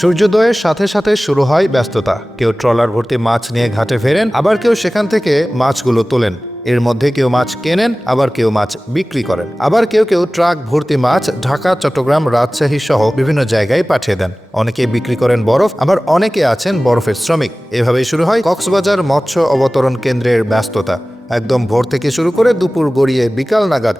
সূর্যোদয়ের সাথে সাথে শুরু হয় ব্যস্ততা। কেউ ট্রলার ভর্তি মাছ নিয়ে ঘাটে ফেরেন, আবার কেউ সেখান থেকে মাছগুলো তোলেন। এর মধ্যে কেউ মাছ কেনেন, আবার কেউ মাছ বিক্রি করেন। আবার কেউ কেউ ট্রাক ভর্তি মাছ ঢাকা, চট্টগ্রাম, রাজশাহী সহ বিভিন্ন জায়গায় পাঠিয়ে দেন। অনেকে বিক্রি করেন বরফ, আবার অনেকে আছেন বরফের শ্রমিক। এভাবেই শুরু হয় কক্সবাজার মৎস্য অবতরণ কেন্দ্রের ব্যস্ততা। একদম ভোর থেকে শুরু করে দুপুর গড়িয়ে বিকাল নাগাদ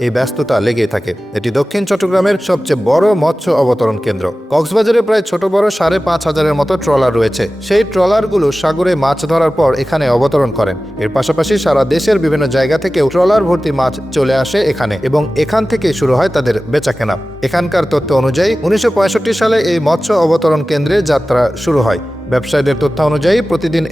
এই ব্যস্ততা লেগেই থাকে। এটি দক্ষিণ চট্টগ্রামের সবচেয়ে বড় মৎস্য অবতরণ কেন্দ্র। কক্সবাজারে প্রায় ছোট বড় সাড়ে পাঁচ হাজারের মতো ট্রলার রয়েছে। সেই ট্রলারগুলো সাগরে মাছ ধরার পর এখানে অবতরণ করেন। এর পাশাপাশি সারা দেশের বিভিন্ন জায়গা থেকেও ট্রলার ভর্তি মাছ চলে আসে এখানে এবং এখান থেকে শুরু হয় তাদের বেচাকেনা। এখানকার তথ্য অনুযায়ী, উনিশশো পঁয়ষট্টি সালে এই মৎস্য অবতরণ কেন্দ্রে যাত্রা শুরু হয়। ব্যবসায়ীদের তথ্য অনুযায়ী, প্রতিদিন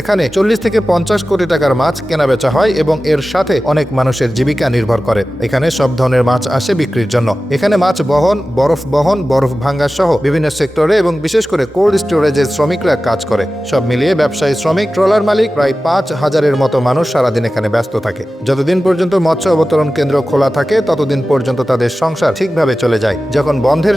এখানে চল্লিশ থেকে পঞ্চাশ কোটি টাকার মাছ কেনাবেচা হয় এবং এর সাথে অনেক মানুষের জীবিকা নির্ভর করে। এখানে সব ধরনের মাছ আসে বিক্রির জন্য। এখানে মাছ বহন, বরফ বহন, বরফ ভাঙ্গা সহ বিভিন্ন সেক্টরে এবং বিশেষ করে কোল্ড স্টোরেজের শ্রমিকরা কাজ করে। সব মিলিয়ে ব্যবসায়ী শ্রমিক, ট্রলার মালিক প্রায় পাঁচ হাজারের মতো মানুষ সারাদিন এখানে ব্যস্ত থাকে। যতদিন পর্যন্ত মৎস্য অবতরণ কেন্দ্র খোলা থাকে, ততদিন পর্যন্ত তাদের সংসার ঠিকভাবে চলে যায়। যখন বন্ধের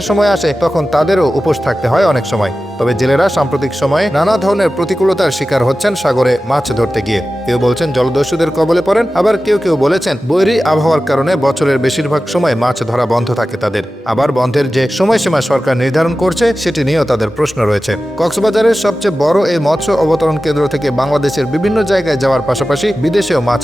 সময় আসে, তখন তাদেরও উপোস থাকতে হয় অনেক সময়। তবে জেলেরা সাম্প্রতিক সময়ে নানা ধরনের প্রতিকূলতার শিকার হচ্ছেন সাগরে মাছ ধরতে গিয়ে। কেউ বলছেন জলদস্যুদের কবলে পড়েন, আবার কেউ কেউ বলেছেন বৈরী আবহাওয়ার কারণে বছরের বেশিরভাগ সময় মাছ ধরা বন্ধ থাকে তাদের। আবার বন্ধের যে সময়সীমা সরকার নির্ধারণ করছে, সেটি নিয়েও তাদের প্রশ্ন রয়েছে। কক্সবাজারের সবচেয়ে বড় এই মৎস্য অবতরণ কেন্দ্র থেকে বাংলাদেশের বিভিন্ন জায়গায় যাওয়ার পাশাপাশি বিদেশেও মাছ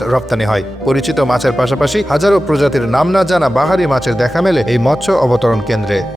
রপ্তানি হয়। পরিচিত মাছের পাশাপাশি হাজারো প্রজাতির নাম না জানা বাহারি মাছের দেখা মেলে এই মৎস্য অবতরণ কেন্দ্রে।